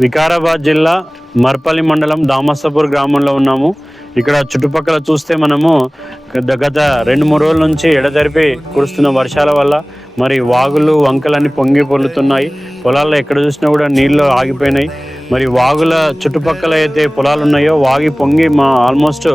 వికారాబాద్ జిల్లా మర్పల్లి మండలం దామస్తపూర్ గ్రామంలో ఉన్నాము. ఇక్కడ చుట్టుపక్కల చూస్తే మనము గత- రెండు మూడు రోజుల నుంచి ఎడతెరిపి కురుస్తున్న వర్షాల వల్ల మరి వాగులు వంకలన్నీ పొంగి పొల్లుతున్నాయి పొలాల్లో ఎక్కడ చూసినా కూడా నీళ్ళు ఆగిపోయినాయి. మరి వాగుల చుట్టుపక్కల అయితే పొలాలు ఉన్నాయో వాగి పొంగి మా ఆల్మోస్ట్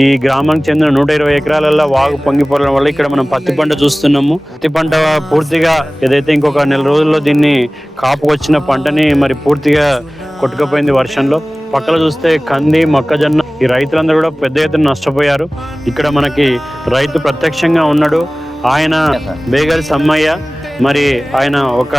ఈ గ్రామానికి చెందిన నూట ఇరవై ఎకరాలలో వాగు పొంగి పొరడం వల్ల ఇక్కడ మనం పత్తి పంట చూస్తున్నాము. పత్తి పంట పూర్తిగా ఏదైతే ఇంకొక నెల రోజుల్లో దీన్ని కాపు వచ్చిన పంటని మరి పూర్తిగా కొట్టుకుపోయింది వర్షంలో. పక్కన చూస్తే కంది మొక్కజొన్న ఈ రైతులందరూ కూడా పెద్ద ఎత్తున నష్టపోయారు. ఇక్కడ మనకి రైతు ప్రత్యక్షంగా ఉన్నాడు. ఆయన బేగరి సమ్మయ్య మరి ఆయన ఒక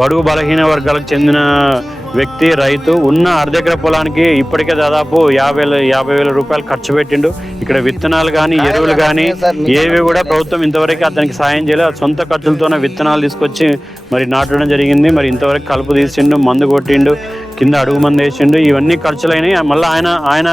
బడుగు బలహీన వర్గాలకు చెందిన వ్యక్తి రైతు ఉన్న అర్ధెకర పొలానికి ఇప్పటికే దాదాపు యాభై వేల యాభై వేల రూపాయలు ఖర్చు పెట్టిండు. ఇక్కడ విత్తనాలు కానీ ఎరువులు కానీ ఏవి కూడా ప్రభుత్వం ఇంతవరకు అతనికి సాయం చేయలేదు సొంత ఖర్చులతోనే విత్తనాలు తీసుకొచ్చి మరి నాటడం జరిగింది. మరి ఇంతవరకు కలుపు తీసిండు మందు కొట్టిండు కింద అడుగు మంది వేసిండు. ఇవన్నీ ఖర్చులైనవి మళ్ళీ ఆయన ఆయన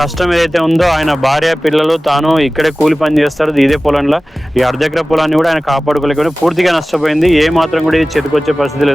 కష్టం ఏదైతే ఉందో ఆయన భార్య పిల్లలు తాను ఇక్కడే కూలి పని చేస్తాడు ఇదే పొలంలో. ఈ అర్ధెకర పొలాన్ని కూడా ఆయన కాపాడుకోలేకపోయినా పూర్తిగా నష్టపోయింది. ఏ మాత్రం కూడా ఇది చేతికొచ్చే పరిస్థితి లేదు.